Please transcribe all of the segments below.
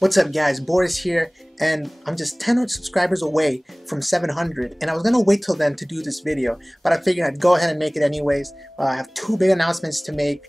What's up guys, Boris here, and I'm just 10 subscribers away from 700, and I was gonna wait till then to do this video, but I figured I'd go ahead and make it anyways. Uh, I have two big announcements to make.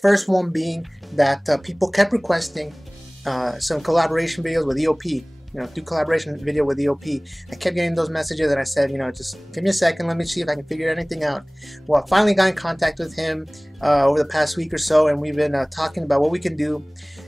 First one being that uh, people kept requesting uh, some collaboration videos with EOP, you know, do collaboration video with EOP. I kept getting those messages and I said, you know, just give me a second, let me see if I can figure anything out. Well, I finally got in contact with him uh, over the past week or so and we've been uh, talking about what we can do.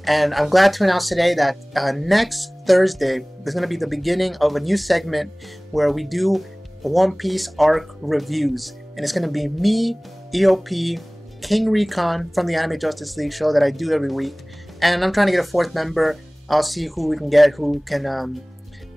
And I'm glad to announce today that uh, next Thursday is going to be the beginning of a new segment where we do One Piece arc reviews. And it's going to be me, EOP, King Recon from the Anime Justice League show that I do every week. And I'm trying to get a fourth member I'll see who we can get, who can um,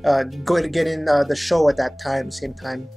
uh, go to get in uh, the show at that time, same time.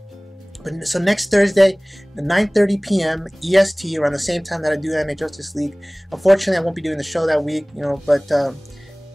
But so next Thursday, the 9:30 p.m. EST, around the same time that I do Anime Justice League. Unfortunately, I won't be doing the show that week, you know, but. Uh,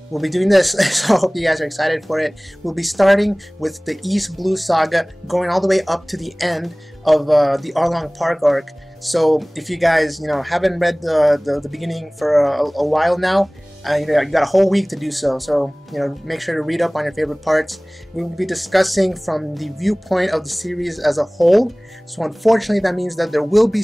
we'll be doing this, so I hope you guys are excited for it. We'll be starting with the East Blue Saga, going all the way up to the end of uh, the Arlong Park arc. So if you guys, you know, haven't read the, the, the beginning for a, a while now, uh, you know, you got a whole week to do so. So, you know, make sure to read up on your favorite parts. We will be discussing from the viewpoint of the series as a whole. So, unfortunately, that means that there will be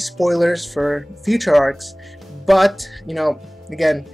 spoilers for future arcs. But, you know, again,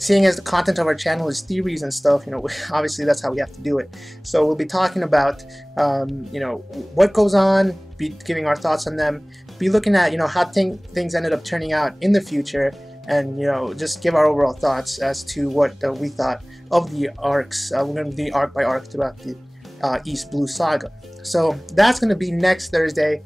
seeing as the content of our channel is theories and stuff, you know, obviously that's how we have to do it. So we'll be talking about, um, you know, what goes on, be giving our thoughts on them, be looking at, you know, how thing, things ended up turning out in the future, and you know just give our overall thoughts as to what uh, we thought of the arcs. Uh, we're going to be arc by arc throughout the uh, East Blue Saga. So that's going to be next Thursday.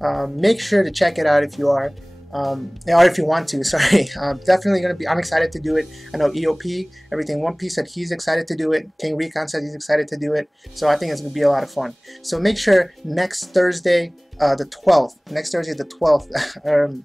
Um, make sure to check it out if you are. Um, or if you want to, sorry. Um, definitely going to be, I'm excited to do it. I know EOP, everything One Piece said he's excited to do it. King Recon said he's excited to do it. So I think it's going to be a lot of fun. So make sure next Thursday, uh, the 12th, next Thursday the 12th, um,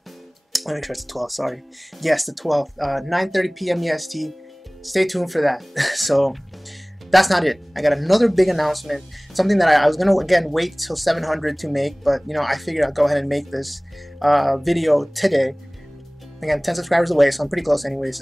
let me make sure it's the 12th, sorry. Yes, the 12th, uh, 9.30 p.m. EST. Stay tuned for that. so that's not it. I got another big announcement, something that I, I was to, again, wait till 700 to make, but, you know, I figured I'd go ahead and make this uh, video today. Again, 10 subscribers away, so I'm pretty close anyways.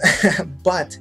but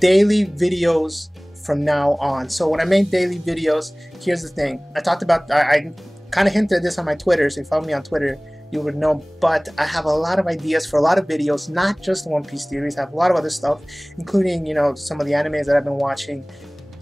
daily videos from now on. So when I make daily videos, here's the thing. I talked about, I, I kind of hinted at this on my Twitter, so you follow me on Twitter, you would know. But I have a lot of ideas for a lot of videos, not just One Piece theories. I have a lot of other stuff, including you know some of the animes that I've been watching,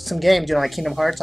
some games, you know, like Kingdom Hearts.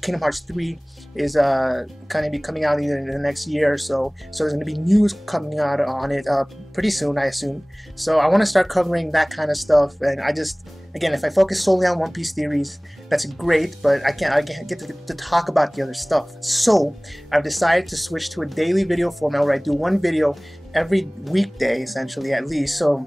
Kingdom Hearts 3 is uh, kind of be coming out either in the next year or so. So there's going to be news coming out on it uh, pretty soon, I assume. So I want to start covering that kind of stuff, and I just Again, if I focus solely on One Piece theories, that's great, but I can't, I can't get to, to, talk about the other stuff. So I've decided to switch to a daily video format where I do one video every weekday, essentially, at least. So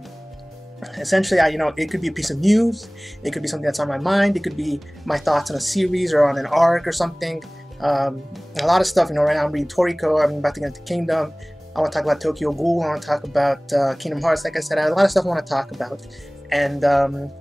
essentially, I, you know, it could be a piece of news, it could be something that's on my mind, it could be my thoughts on a series or on an arc or something. Um, a lot of stuff, you know, right now I'm reading Toriko, I'm about to get into Kingdom, I want to talk about Tokyo Ghoul, I want to talk about uh, Kingdom Hearts, like I said, I have a lot of stuff I want to talk about. And um,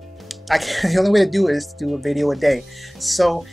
I can, the only way to do it is to do a video a day. So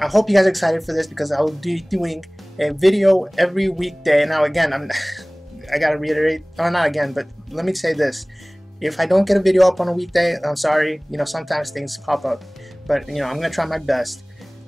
I hope you guys are excited for this because I will be doing a video every weekday. Now again, I'm I gotta reiterate, or not again, but let me say this. If I don't get a video up on a weekday, I'm sorry. You know, sometimes things pop up, but you know, I'm gonna try my best.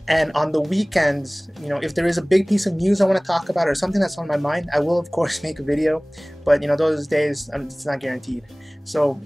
And on the weekends, you know, if there is a big piece of news I want to talk about or something that's on my mind, I will of course make a video. But you know, those days, um, it's not guaranteed. So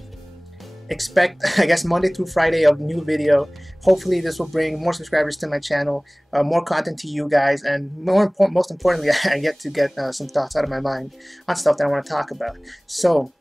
expect I guess Monday through Friday of new video. Hopefully this will bring more subscribers to my channel uh, more content to you guys and more important most importantly I get to get uh, some thoughts out of my mind on stuff that I want to talk about. So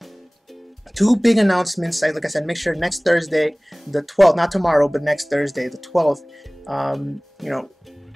two big announcements. Like I said make sure next Thursday the 12th not tomorrow but next Thursday the 12th um, you know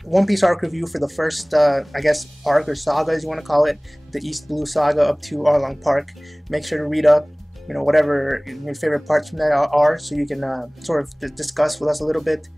one Piece arc review for the first, uh, I guess, arc or saga, as you want to call it, the East Blue Saga up to Arlong Park. Make sure to read up, you know whatever your favorite parts from that are so you can uh, sort of discuss with us a little bit.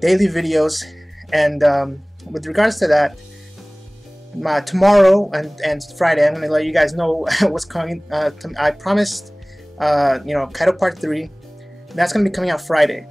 Daily videos and um, with regards to that my tomorrow and, and Friday I'm gonna let you guys know what's coming uh, I promised uh, you know Kaido part 3 that's gonna be coming out Friday.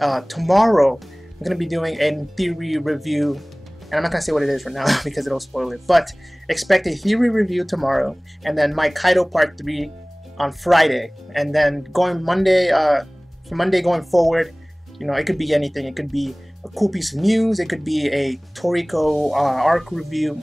Uh, tomorrow I'm gonna be doing a theory review and I'm not gonna say what it is right now because it'll spoil it but expect a theory review tomorrow and then my Kaido part 3 on Friday, and then going Monday, uh, from Monday going forward, you know, it could be anything. It could be a cool piece of news. It could be a Toriko uh, arc review.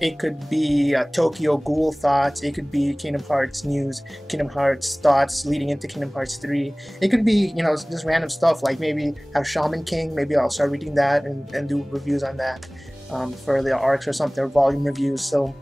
It could be uh, Tokyo Ghoul thoughts. It could be Kingdom Hearts news, Kingdom Hearts thoughts leading into Kingdom Hearts 3. It could be, you know, just random stuff like maybe have Shaman King. Maybe I'll start reading that and, and do reviews on that um, for the arcs or something, or volume reviews. So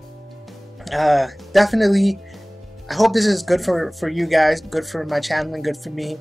uh, definitely, I hope this is good for, for you guys, good for my channel, and good for me.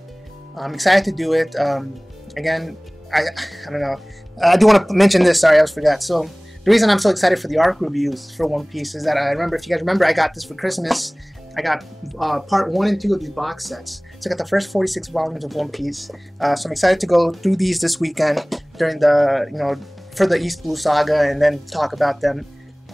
I'm excited to do it. Um, again, I, I don't know. I do want to mention this. Sorry, I was forgot. So the reason I'm so excited for the arc reviews for One Piece is that I remember, if you guys remember, I got this for Christmas. I got uh, part one and two of these box sets. So I got the first 46 volumes of One Piece. Uh, so I'm excited to go through these this weekend during the, you know, for the East Blue Saga and then talk about them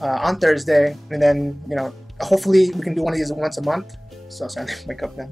uh, on Thursday. And then, you know, hopefully we can do one of these once a month. So sorry, wake up then.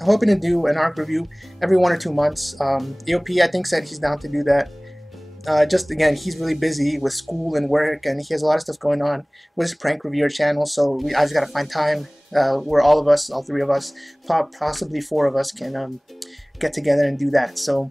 I'm hoping to do an arc review every one or two months. Um, EOP, I think, said he's down to do that uh, just again, he's really busy with school and work, and he has a lot of stuff going on with his prank reviewer channel. So we, I just gotta find time uh, where all of us, all three of us, possibly four of us, can um, get together and do that. So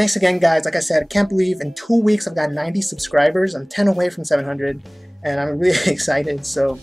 thanks again, guys. Like I said, I can't believe in two weeks I've got 90 subscribers. I'm 10 away from 700, and I'm really excited. So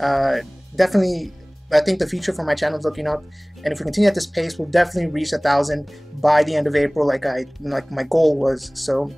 uh, definitely I think the future for my channel is looking up, and if we continue at this pace, we'll definitely reach a thousand by the end of April, like I like my goal was. So,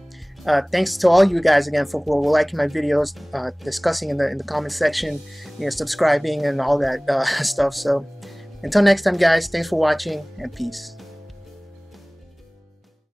uh, thanks to all you guys again for, for liking my videos, uh, discussing in the in the comment section, you know, subscribing and all that uh, stuff. So, until next time, guys, thanks for watching and peace.